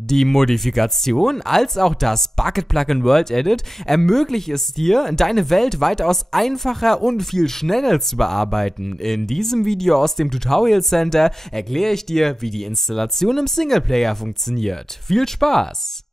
Die Modifikation als auch das Bucket Plugin World Edit ermöglicht es dir, deine Welt weitaus einfacher und viel schneller zu bearbeiten. In diesem Video aus dem Tutorial Center erkläre ich dir, wie die Installation im Singleplayer funktioniert. Viel Spaß!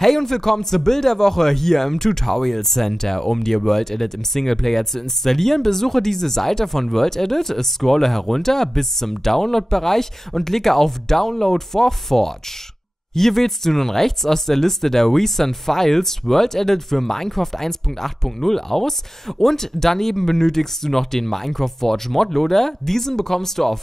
Hey und willkommen zur Bilderwoche hier im Tutorial Center. Um dir World Edit im Singleplayer zu installieren, besuche diese Seite von World Edit, scrolle herunter bis zum Download-Bereich und klicke auf Download for Forge. Hier wählst du nun rechts aus der Liste der Recent Files World Edit für Minecraft 1.8.0 aus und daneben benötigst du noch den Minecraft Forge Modloader. Diesen bekommst du auf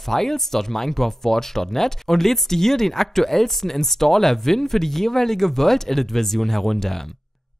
files.minecraftforge.net und lädst dir hier den aktuellsten Installer Win für die jeweilige World Edit Version herunter.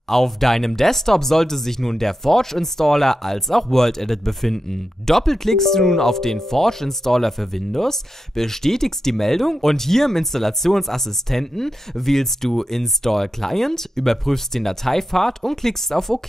Auf deinem Desktop sollte sich nun der Forge Installer als auch World Edit befinden. Doppelklickst du nun auf den Forge Installer für Windows, bestätigst die Meldung und hier im Installationsassistenten wählst du Install Client, überprüfst den Dateipfad und klickst auf OK.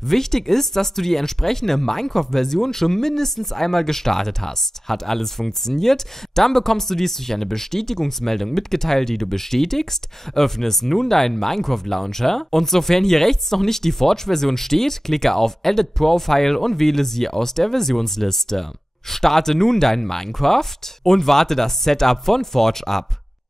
Wichtig ist, dass du die entsprechende Minecraft-Version schon mindestens einmal gestartet hast. Hat alles funktioniert? Dann bekommst du dies durch eine Bestätigungsmeldung mitgeteilt, die du bestätigst, öffnest nun deinen Minecraft-Launcher und sofern hier rechts noch nicht die Forge-Version steht, klicke auf Edit Profile und wähle sie aus der Versionsliste. Starte nun deinen Minecraft und warte das Setup von Forge ab.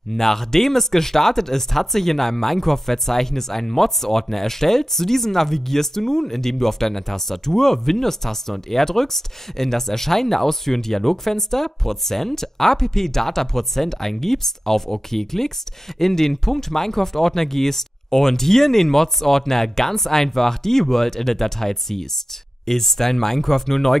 Nachdem es gestartet ist, hat sich in einem Minecraft-Verzeichnis ein Mods-Ordner erstellt. Zu diesem navigierst du nun, indem du auf deiner Tastatur Windows-Taste und R drückst, in das erscheinende ausführende Dialogfenster Prozent, app-data-Prozent eingibst, auf OK klickst, in den Punkt Minecraft-Ordner gehst und hier in den Mods-Ordner ganz einfach die World-Edit-Datei ziehst. Ist dein Minecraft nur neu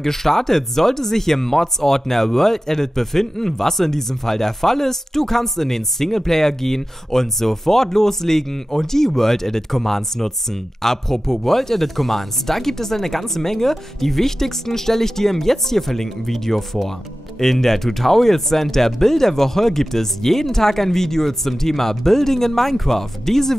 gestartet, sollte sich im Mods-Ordner World Edit befinden, was in diesem Fall der Fall ist. Du kannst in den Singleplayer gehen und sofort loslegen und die World Edit Commands nutzen. Apropos World Edit Commands, da gibt es eine ganze Menge. Die wichtigsten stelle ich dir im jetzt hier verlinkten Video vor. In der Tutorial Center Bilderwoche gibt es jeden Tag ein Video zum Thema Building in Minecraft. Diese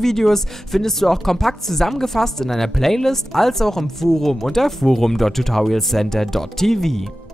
Videos findest du auch kompakt zusammengefasst in einer Playlist als auch im Forum unter forum.tutorialcenter.tv.